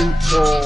control.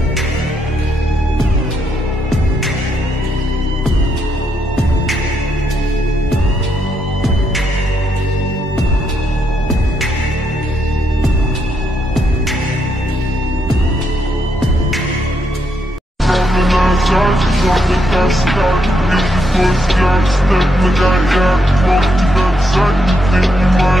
I'm the past card Need the first step me that yard Walk to that side, think you. my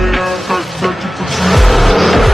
ass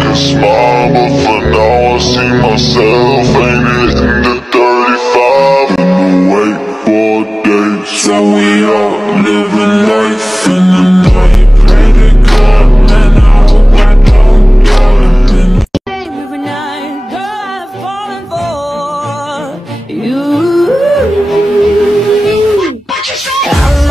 can smile, but for now I see myself ain't it in the 35 and wait for days. So we all living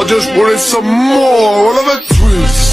I just wanted some more, another twist.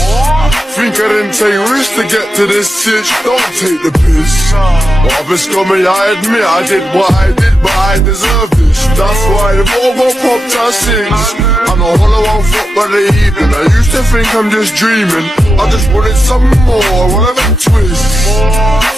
Think I didn't take risks to get to this sitch, don't take the piss. Well, been scummy, I admit I did what I did, but I deserve this. That's why the Volvo popped at. I'm a hollow on foot by the evening. I used to think I'm just dreaming. I just wanted some more, another twist.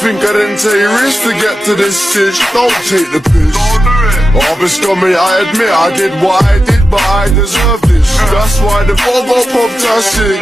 Think I didn't take risks to get to this sitch, don't take the piss. I've been scummy, I admit I did what I did, but I deserve this. That's why the Volvo popped at six.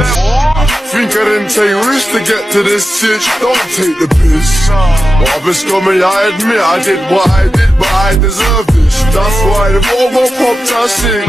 Think I didn't take risks to get to this sitch, don't take the piss. Oh, I've been scummy, I admit I did what I did, but I deserve this. That's why the Volvo popped at six.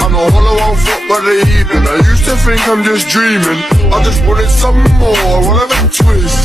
I'm a hollow on foot by the evening. I used to think I'm just dreaming. I just wanted some more, whatever twist.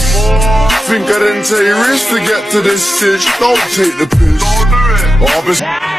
Think I didn't take risks to get to this sitch, don't take the piss. Oh, I've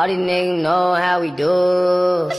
All these niggas know how we do. Know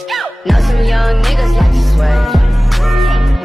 some young niggas like to sweat.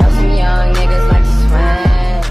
Know some young niggas like to sweat.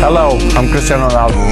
Hello, I'm Cristiano Ronaldo.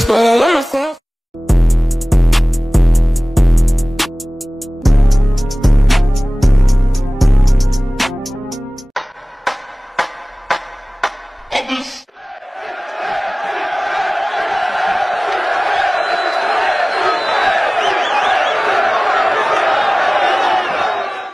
Issues, but I love myself.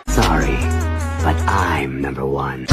Sorry, but I'm number one.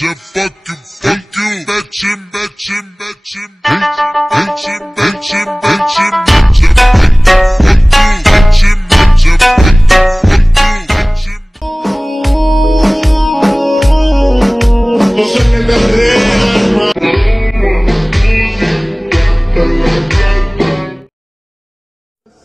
You, bet you, fuck you. Bet you, bet you, bet you, bet you, bet you, bet you, bet you, bet you, bet you, bet you.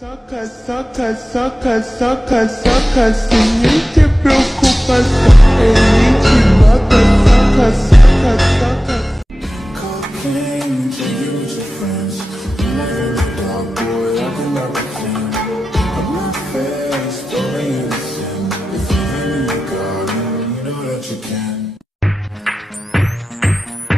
Soca, soca, soca, soca, soca, se nem te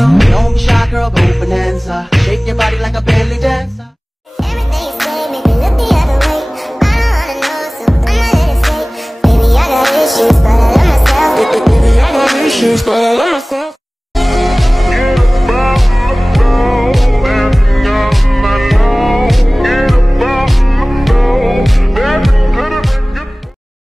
the ground. Don't be shy, girl, go bonanza. Shake your body like a belly dancer. Everything you say make me look the other way. I wanna know, so I'ma stay. Baby, I got issues, but I love myself. Baby, I got issues, but I love myself.